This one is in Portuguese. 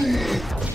Yeah.